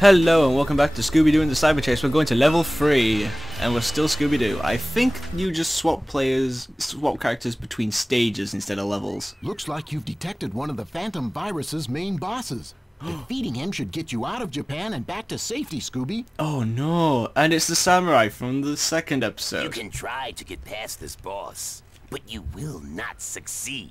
Hello and welcome back to Scooby-Doo and the Cyber Chase. We're going to level 3 and we're still Scooby-Doo. I think you just swap players, swap characters between stages instead of levels. Looks like you've detected one of the Phantom Virus's main bosses. Defeating him should get you out of Japan and back to safety, Scooby. Oh no, and it's the samurai from the second episode. You can try to get past this boss, but you will not succeed.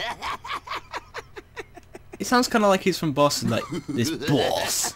It sounds kind of like he's from Boston, like, this boss.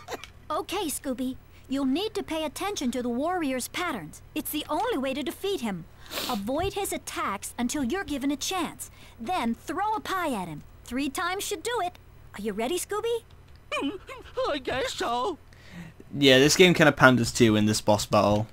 Okay, Scooby. You'll need to pay attention to the warrior's patterns. It's the only way to defeat him. Avoid his attacks until you're given a chance. Then throw a pie at him. Three times should do it. Are you ready, Scooby? I guess so. Yeah, this game kind of panders to you in this boss battle.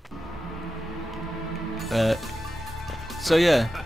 Uh, so yeah.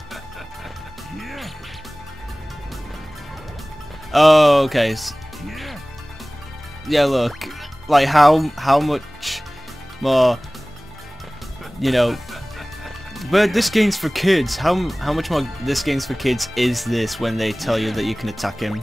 Oh, okay. Yeah, look, like how how much more, you know. But this game's for kids. How how much more this game's for kids is this when they tell you that you can attack him?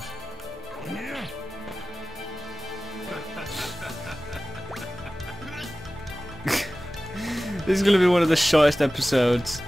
This is gonna be one of the shortest episodes.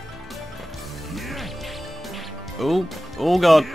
Oh, oh god.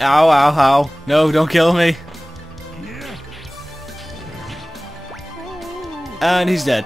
Ow, ow, ow. No, don't kill me. And he's dead.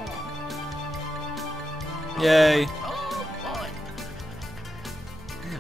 Yay.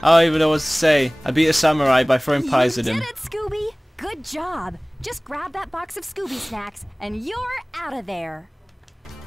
I don't even know what to say. I beat a samurai by throwing pies you at him. did it, Scooby! Good job. Just grab that box of Scooby snacks, and you're out of there.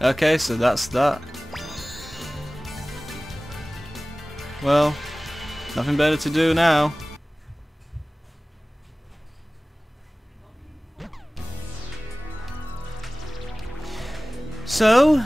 Okay, so that's that. Well, nothing better to do now. So,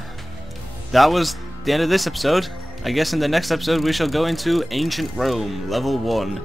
that was the end of this episode. I guess in the next episode we shall go into Ancient Rome, level 1.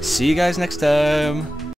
See you guys next time.